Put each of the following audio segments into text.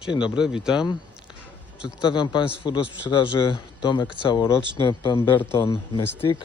Dzień dobry, witam. Przedstawiam Państwu do sprzedaży domek całoroczny Pemberton Mystic,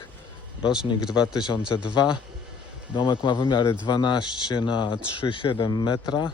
rocznik 2002. Domek ma wymiary 12 na 3,7 metra.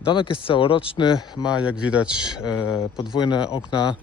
Domek jest całoroczny, ma jak widać e, podwójne okna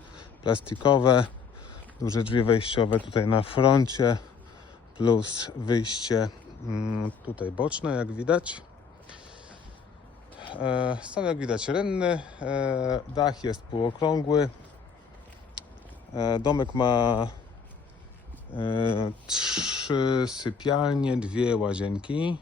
plastikowe, duże drzwi wejściowe tutaj na froncie, plus wyjście mm, tutaj boczne, jak widać. E, Są jak widać rynny, e, dach jest półokrągły. E, Domek ma trzy sypialnie, dwie łazienki.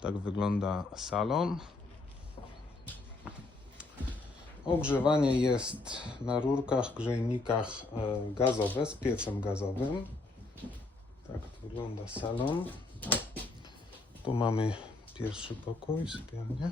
Tak wygląda salon. Ogrzewanie jest na rurkach, grzejnikach gazowe z piecem gazowym. Tak wygląda salon. Tu mamy pierwszy pokój, sypialnię.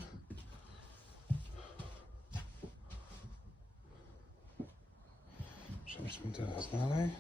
Przejdźmy teraz dalej.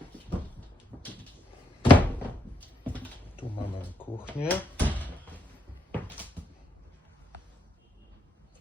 Tu mamy kuchnię.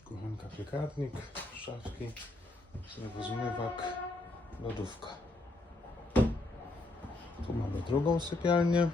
Kuchenka, piekarnik, szafki, zmywak, lodówka. Tu mamy drugą sypialnię.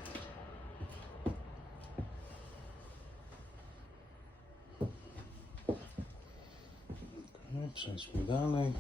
Przejdźmy dalej.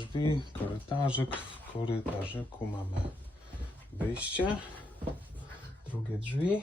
Drzwi, korytarzyk. W korytarzyku mamy wyjście. Drugie drzwi.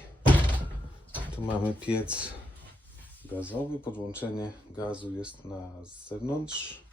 Tu mamy piec gazowy. Podłączenie gazu jest na zewnątrz.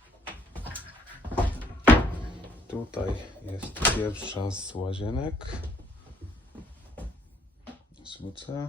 Tutaj jest pierwsza z łazienek. SWC.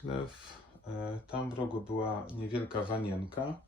Zlew. E, Tam w rogu była niewielka wanienka,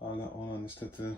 ale ona niestety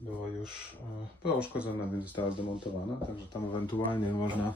była już e, była uszkodzona, więc została zdemontowana. Także tam ewentualnie można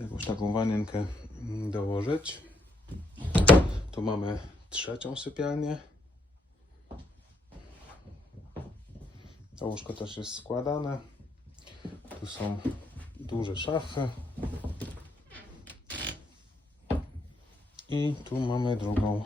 jakąś taką wanienkę mm, dołożyć. Tu mamy trzecią sypialnię. To łóżko też jest składane. Tu są duże szafy. I tu mamy drugą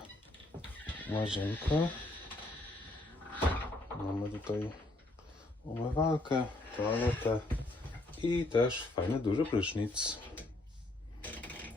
łazienkę. Mamy tutaj umywalkę, toaletę i też fajny duży prysznic.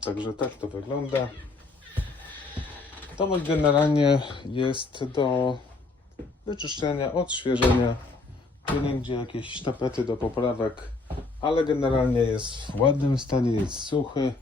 Także tak to wygląda. Domek generalnie jest do wyczyszczenia, odświeżenia. Gdzie jakieś tapety do poprawek, ale generalnie jest w ładnym stanie, jest suchy.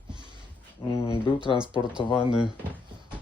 Mm, Był transportowany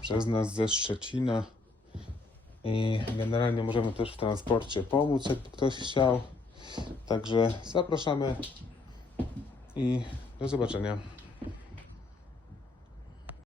przez nas ze Szczecina i generalnie możemy też w transporcie pomóc, jakby ktoś chciał. Także zapraszamy i do zobaczenia.